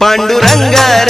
पांडुरंगार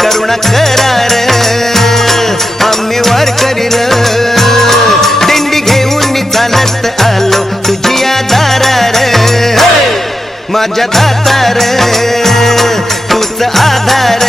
करुणा करार आम्ही वार करील. दिंडी घेऊन चालत आलो तुझी आधारार. माझ्या दातार तूच आधार.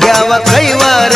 घ्यावा कैवार.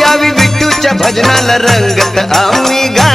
यावी विठूच्या भजनाला रंगत आम्ही गा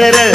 re, re,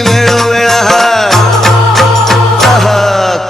वेळोवेळ हा.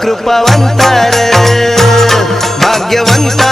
कृपावंतार भाग्यवंता